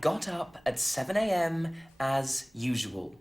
got up at 7 a.m. as usual.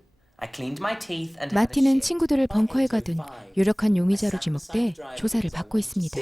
I cleaned my teeth and had a 마틴은 shit 친구들을 벙커에 가둔 8:05. 유력한 용의자로 지목돼 조사를 받고 있습니다.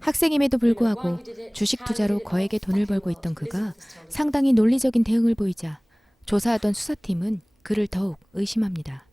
학생임에도 불구하고 주식 투자로 거액의 돈을 벌고 있던 그가 상당히 논리적인 대응을 보이자 조사하던 수사팀은 그를 더욱 의심합니다.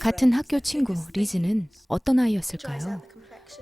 같은. 학교 친구 리즈는 어떤 아이였을까요?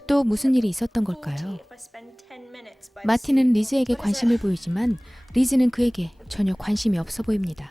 또 무슨 일이 있었던 걸까요? 마틴은 리즈에게 관심을 보이지만 리즈는 그에게 전혀 관심이 없어 보입니다.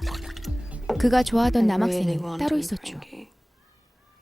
그가 좋아하던 남학생은 따로 있었죠.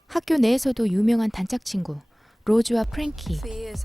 학교 내에서도 유명한 단짝 친구 로즈와 프랭키.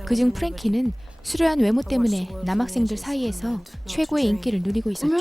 그중 프랭키는 수려한 외모 때문에 남학생들 사이에서 최고의 인기를 누리고 있었죠.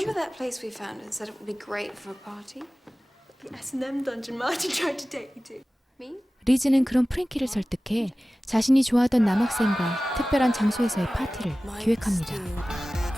리즈는 그런 프랭키를 설득해 자신이 좋아하던 남학생과 특별한 장소에서의 파티를 기획합니다.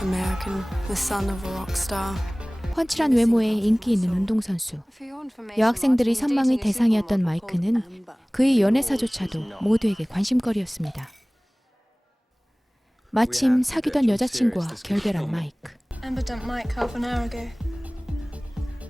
American, the son of a rock star. 훤칠한 외모에 인기 있는 운동선수. Martin, 선망의 대상이었던 마이크는. 그의 연애사조차도 모두에게 관심거리였습니다. 마침 사귀던 여자친구와 결별한 마이크.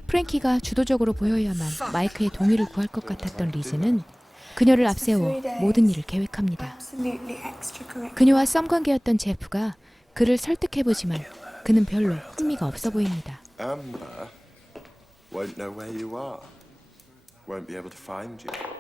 프랭키가 주도적으로 보여야만 마이크의 동의를 구할 것 같았던 리즈는 그녀를 앞세워 모든 일을 계획합니다. 그녀와 썸 관계였던 제프가 그를 설득해보지만 그는 별로 흥미가 없어 보입니다. Amber won't know where you are. Won't be able to find you.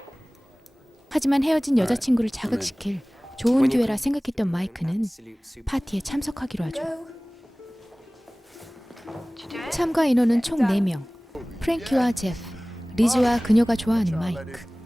하지만 헤어진 여자친구를 자극시킬 좋은 기회라 생각했던 마이크는 파티에 참석하기로 하죠. 참가 인원은 총 4명. 프랭키와 제프, 리즈와 그녀가 좋아하는 마이크.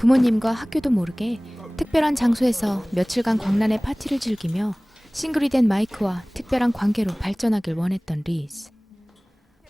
부모님과 학교도 모르게 특별한 장소에서 며칠간 광란의 파티를 즐기며 싱글이 된 마이크와 특별한 관계로 발전하길 원했던 리즈.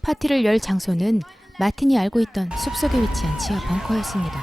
파티를 열 장소는 마틴이 알고 있던 숲속에 위치한 지하 벙커였습니다.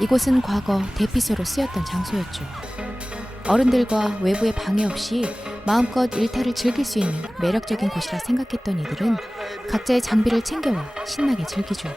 이곳은 과거 대피소로 쓰였던 장소였죠. 어른들과 외부의 방해 없이 마음껏 일탈을 즐길 수 있는 매력적인 곳이라 생각했던 이들은 각자의 장비를 챙겨와 신나게 즐기죠.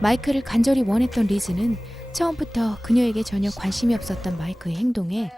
마이크를 간절히 원했던 리즈는 처음부터 그녀에게 전혀 관심이 없었던 마이크의 행동에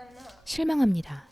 실망합니다.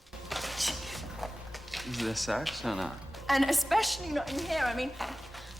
Is there sex or not? And especially not in here. I mean,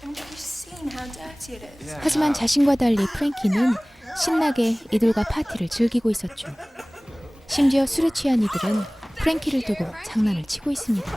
I mean, have you seen how dirty it is? 하지만 자신과 달리 프랭키는 신나게 이들과 파티를 즐기고 있었죠. 심지어 술에 취한 이들은 프랭키를 두고 장난을 치고 있습니다.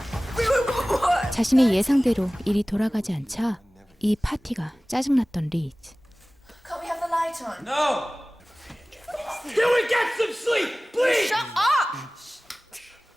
자신의 예상대로 일이 돌아가지 않자 이 파티가 짜증났던 리즈. Can't we have the light on? No!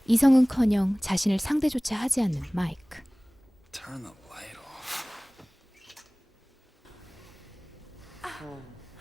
이성은커녕 자신을 상대조차 하지 않는 마이크. Turn the light off.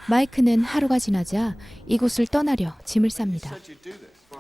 마이크는 하루가 지나자 이곳을 떠나려 짐을 쌉니다.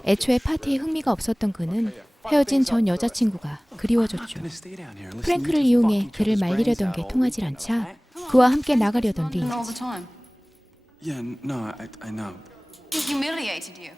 애초에 파티에 흥미가 없었던 그는 헤어진 전 여자친구가 그리워졌죠. Gonna stay down here and listen to 프랭크를 이용해 그를 말리려던 게. 통하지 않자 그와 함께 나가려던 리즈. all the time. Yeah, no, I, I know. He humiliated you.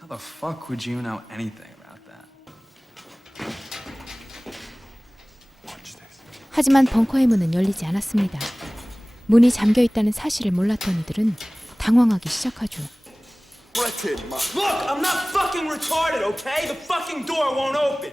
How the fuck would you know anything about that? Watch this. 하지만 벙커의 문은 열리지 않았습니다. 문이 잠겨 있다는 사실을 몰랐던 이들은 당황하기 시작하죠. Look, I'm not fucking retarded, okay? The fucking door won't open.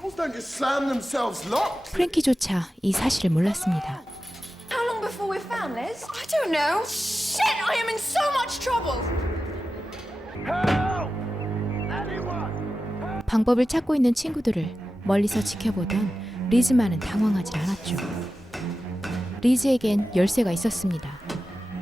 doors don't just slam themselves locked. 프랭키조차 이 사실을 몰랐습니다. Before we're found, Liz? I don't know. Shit, I am in so much trouble. 방법을 찾고 있는 친구들을 멀리서 지켜보던 리즈만은 당황하지 않았죠. 리즈에겐 열쇠가 있었습니다.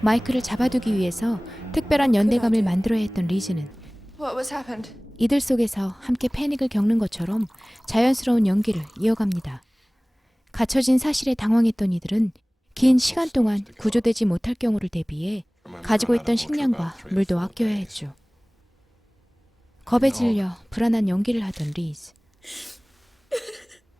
마이크를 잡아두기 위해서 특별한 연대감을 만들어야 했던 리즈는 What was happened? 이들 속에서 함께 패닉을 겪는 것처럼 자연스러운 연기를 이어갑니다. 갖춰진 사실에 당황했던 이들은 긴 시간 동안 구조되지 못할 경우를 대비해 가지고 있던 식량과 물도 아껴야 했죠. 겁에 질려 불안한 연기를 하던 리즈.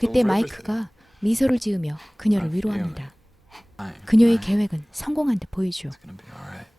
그때. 마이크가 미소를 지으며 그녀를 위로합니다. 그녀의. 계획은 성공한 듯 보이죠. It's gonna be alright.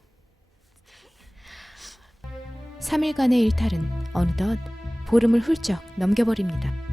3일간의 일탈은 어느덧 보름을 훌쩍 넘겨버립니다.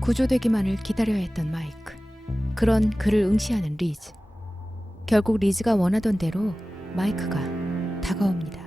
구조되기만을 기다려야 했던 마이크. 그런 그를 응시하는 리즈. 결국 리즈가 원하던 대로 마이크가 다가옵니다.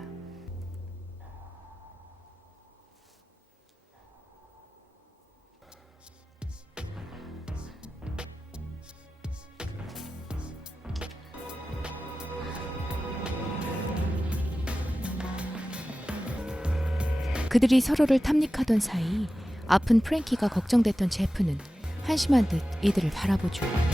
그들이 서로를 탐닉하던 사이 아픈 프랭키가 걱정됐던 제프는 한심한 듯 이들을 바라보죠.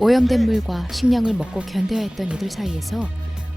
오염된 물과 식량을 먹고 견뎌야 했던 이들 사이에서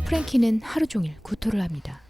프랭키는 하루 종일 구토를 합니다.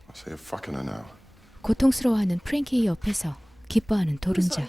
고통스러워하는 프랭키의 옆에서 기뻐하는 도른자.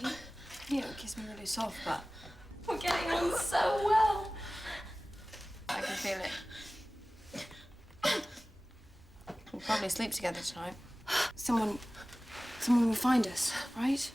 Someone, will find us, right?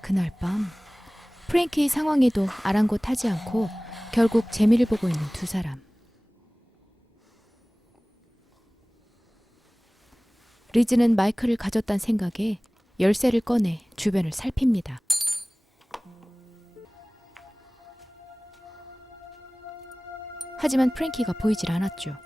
그날 밤 프랭키의 상황에도 아랑곳하지 않고 결국 재미를 보고 있는 두 사람. 리즈는 마이크를 가졌단 생각에 열쇠를 꺼내 주변을 살핍니다. 하지만 프랭키가 보이질 않았죠.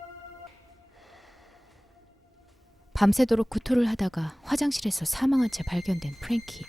밤새도록 구토를 하다가 화장실에서 사망한 채 발견된 프랭키.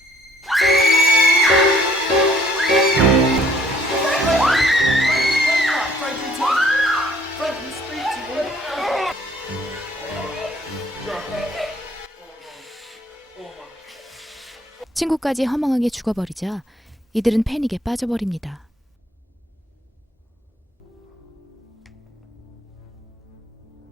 친구까지 허망하게 죽어버리자 이들은 패닉에 빠져버립니다.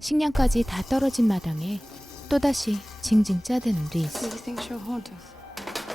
식량까지 다 떨어진 마당에 또다시 징징 짜대는. Do you think she'll haunt us?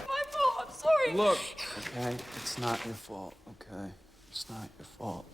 My fault. I'm sorry. Look. Okay, it's not your fault. Okay, it's not your fault.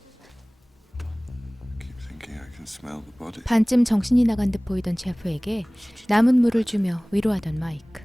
I keep thinking I can smell the body. 반쯤 정신이 나간 듯 보이던 제프에게 남은 물을 주며 위로하던 마이크.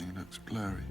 Everything looks blurry.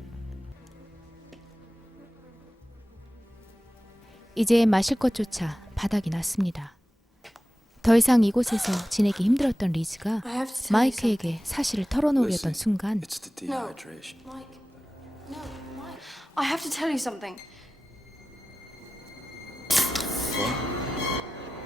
이제 마실 것조차 바닥이 났습니다. 더 이상 이곳에서 지내기 힘들었던 리즈가 I have to tell you 마이크에게 사실을 털어놓으려던 순간 It's the dehydration. something. Mike, no, Mike. I have to tell you something.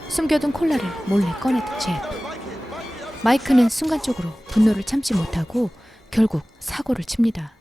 숨겨둔 콜라를 몰래 꺼내던 제프. 마이크는 순간적으로 분노를 참지 못하고 결국 사고를 칩니다.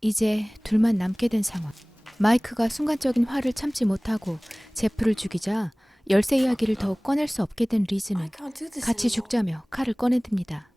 이제 둘만 남게 된 상황. 마이크가 순간적인 화를 참지 못하고 제프를 죽이자 열쇠 이야기를 더욱 꺼낼 수 없게 된 리즈는 같이. 죽자며 칼을 꺼내듭니다.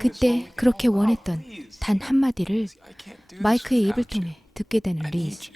그때 그렇게 원했던. 단 한마디를 I can't do this 마이크의 입을. 통해 듣게 되는 I 리즈.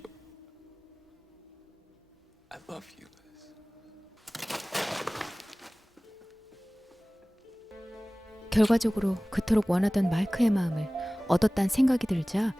결과적으로 그토록 원하던 마이크의 마음을 얻었단 생각이 들자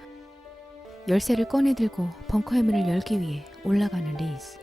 열쇠를 꺼내 들고 벙커의 문을 열기 위해 올라가는 리즈.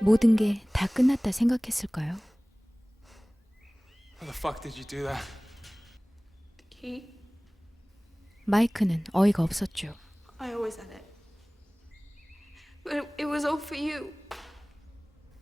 모든 게 다 끝났다 생각했을까요? How the fuck did you do that? Key. 마이크는 어이가 없었죠. I always had it. But it, it was all for you.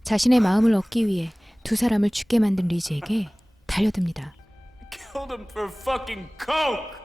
자신의 마음을 얻기 위해 두 사람을 죽게 만든 리즈에게 달려듭니다. Killed him for fucking coke!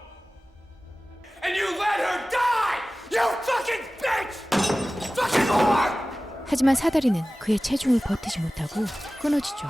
하지만 사다리는 그의 체중을 버티지 못하고 끊어지죠.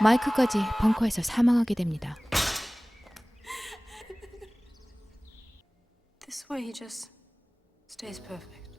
마이크까지 벙커에서 사망하게 됩니다. This way he just stays perfect.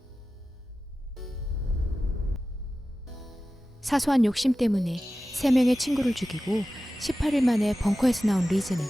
사소한 욕심 때문에 세 명의 친구를 죽이고 18일 만에 벙커에서 나온 리즈는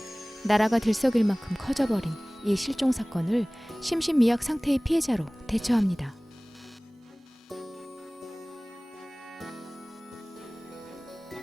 나라가 들썩일 만큼 커져버린 이 실종 사건을 심신미약 상태의 피해자로 대처합니다.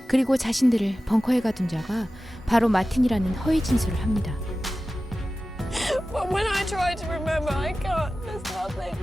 그리고 자신들을 벙커에 가둔 자가 바로 마틴이라는 허위 진술을 합니다. But when I try to remember, I can't. There's nothing.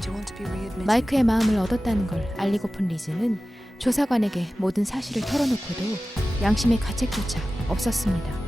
Do you want to be readmitted? 마이크의 마음을 얻었다는 걸 알리고픈 리즈는 조사관에게 모든 사실을 털어놓고도 양심의 가책조차 없었습니다.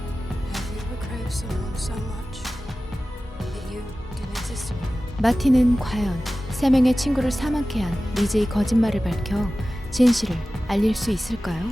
마틴은 과연 세 명의 친구를 사망케 한 리즈의 거짓말을 밝혀 진실을 알릴 수 있을까요?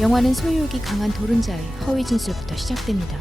영화는 소유욕이 강한 도른자의 허위 진술부터 시작됩니다.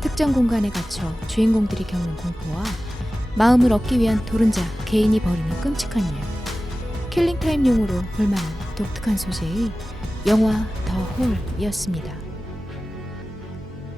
특정 공간에 갇혀 주인공들이 겪는 공포와 마음을 얻기 위한 도른자 개인이 벌이는 끔찍한 일. 킬링타임용으로 볼만한 독특한 소재의 영화 더 홀이었습니다.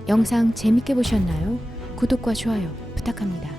영상 재밌게 보셨나요? 구독과 좋아요 부탁합니다.